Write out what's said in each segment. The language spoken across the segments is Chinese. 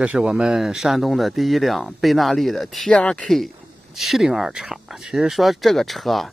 这是我们山东的第一辆贝纳利的 T R K 七零二叉。其实说这个车啊，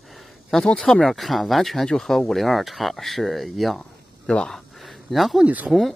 咱从侧面看，完全就和五零二叉是一样，对吧？然后你从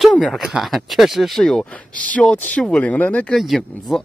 正面看，确实是有小七五零的那个影子。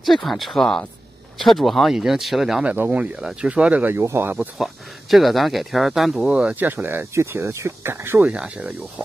这款车啊，车主好像已经骑了两百多公里了，据说这个油耗还不错。这个咱改天单独借出来，具体的去感受一下这个油耗。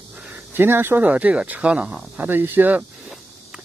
今天说说这个车呢，哈，它的一些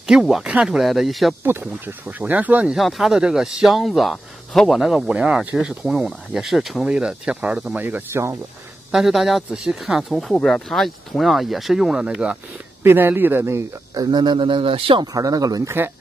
给我看出来的一些不同之处。首先说，你像它的这个箱子啊，和我那个五零二其实是通用的，也是成威的贴牌的这么一个箱子。但是大家仔细看，从后边它同样也是用了那个倍耐力的那个呃那那那那个象牌的那个轮胎，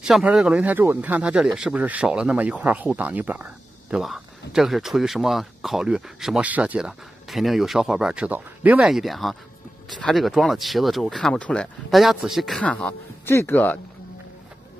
象牌这个轮胎之后，你看它这里是不是少了那么一块后挡泥板，对吧？这个是出于什么考虑、什么设计的？肯定有小伙伴知道。另外一点哈。它这个装了旗子之后看不出来，大家仔细看哈，这个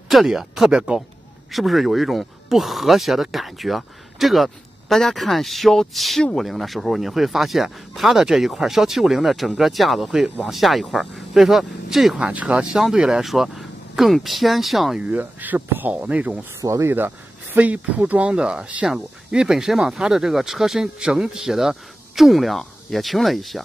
这里特别高，是不是有一种不和谐的感觉？这个大家看肖七五零的时候，你会发现它的这一块，肖七五零的整个架子会往下一块，所以说这款车相对来说更偏向于是跑那种所谓的非铺装的线路，因为本身嘛，它的这个车身整体的重量也轻了一些。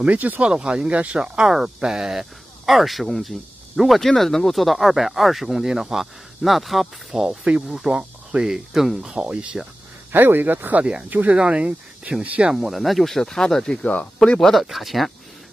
我没记错的话，应该是二百二十公斤。如果真的能够做到二百二十公斤的话，那它跑非铺装会更好一些。还有一个特点就是让人挺羡慕的，那就是它的这个布雷博的卡钳。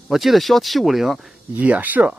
我记得肖七五零也是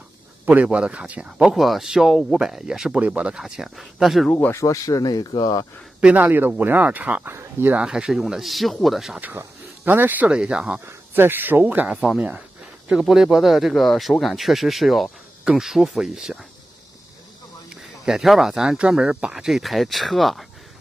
布雷博的卡钳，包括肖五百也是布雷博的卡钳。但是如果说是那个贝纳利的五零二叉，依然还是用的西护的刹车。刚才试了一下哈。在手感方面，这个布雷伯的这个手感确实是要更舒服一些。改天吧，咱专门把这台车啊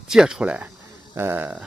借出来，呃，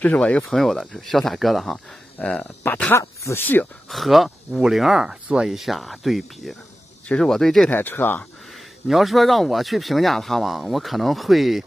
这是我一个朋友的潇洒哥的哈，呃，把它仔细和五零二做一下对比。其实我对这台车啊，你要说让我去评价它嘛，我可能会。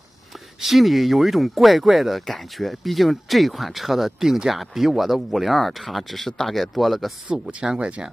心里有一种怪怪的感觉，毕竟这款车的定价比我的五零二差，只是大概多了个四五千块钱。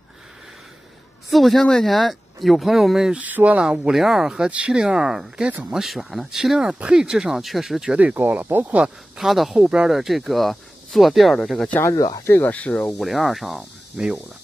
四五千块钱，有朋友们说了，五零二和七零二该怎么选呢？七零二配置上确实绝对高了，包括它的后边的这个坐垫的这个加热，这个是五零二上没有的。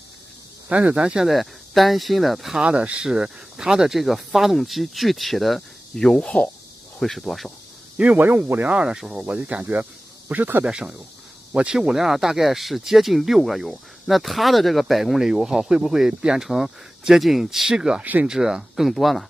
但是咱现在担心的，它的是它的这个发动机具体的油耗会是多少？因为我用五零二的时候，我就感觉不是特别省油。我骑五零二大概是接近六个油，那它的这个百公里油耗会不会变成接近七个甚至更多呢？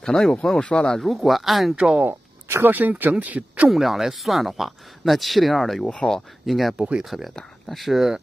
可能有朋友说了，如果按照车身整体重量来算的话，那七零二的油耗应该不会特别大。但是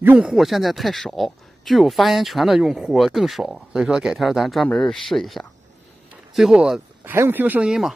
用户现在太少，具有发言权的用户更少，所以说改天咱专门试一下。最后还用听声音吗？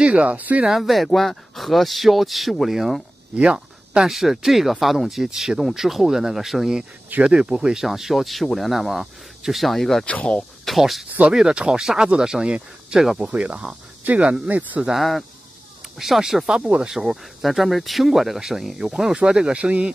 这个虽然外观和骁七五零一样，但是这个发动机启动之后的那个声音绝对不会像骁七五零那么，就像一个炒炒所谓的炒沙子的声音，这个不会的哈。这个那次咱上市发布的时候，咱专门听过这个声音。有朋友说这个声音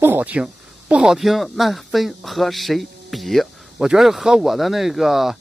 不好听，不好听，那分和谁比？我觉得和我的那个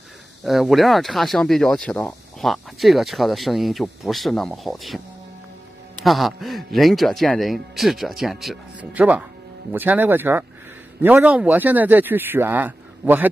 呃五零二叉相比较起的。话这个车的声音就不是那么好听，哈哈，仁者见仁，智者见智。总之吧，五千来块钱你要让我现在再去选，我还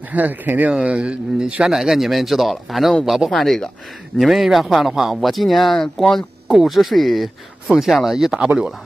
肯定你选哪个你们知道了。反正我不换这个，你们愿换的话，我今年光购置税奉献了一 W 了。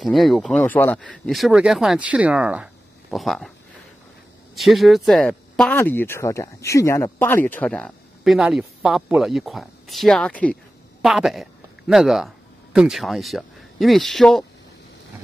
肯定有朋友说了，你是不是该换七零二了？不换了。其实，在巴黎车展，去年的巴黎车展。贝纳利发布了一款 T R K 八百，那个更强一些，因为肖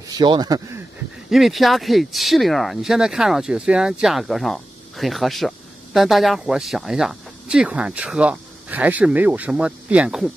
肖呢，因为 T R K 七零二，你现在看上去虽然价格上很合适，但大家伙想一下，这款车还是没有什么电控，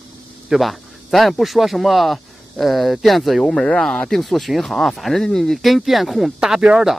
对吧？咱也不说什么呃电子油门啊、定速巡航啊，反正你跟电控搭边的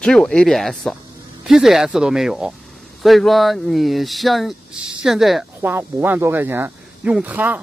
只有 A B S，T C S 都没有。所以说，你现现在花五万多块钱用它，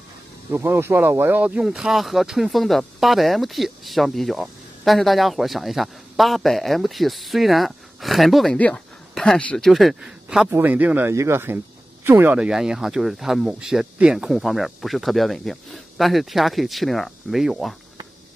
有朋友说了，我要用它和春风的八百 MT 相比较。但是大家伙想一下，八百 MT 虽然很不稳定，但是就是它不稳定的一个很重要的原因哈，就是它某些电控方面不是特别稳定。但是 T R K 七零二没有啊，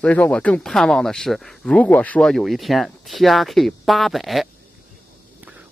所以说我更盼望的是，如果说有一天 T R K 八百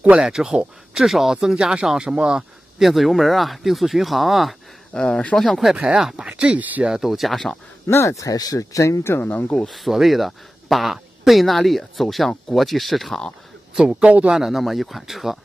过来之后，至少增加上什么电子油门啊、定速巡航啊、呃双向快排啊，把这些都加上，那才是真正能够所谓的把贝纳利走向国际市场。走高端的那么一款车，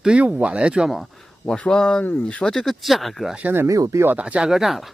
对于我来讲嘛，我说你说这个价格现在没有必要打价格战了，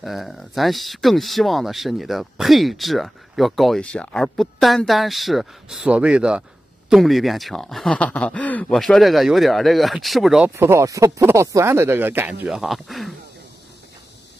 呃，咱更希望的是你的配置要高一些，而不单单是所谓的动力变强。哈哈哈，我说这个有点这个吃不着葡萄说葡萄酸的这个感觉哈。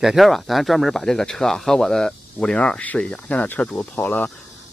改天吧，咱专门把这个车啊和我的五零二试一下。现在车主跑了。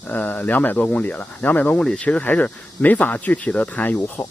呃，两百多公里了，两百多公里其实还是没法具体的谈油耗。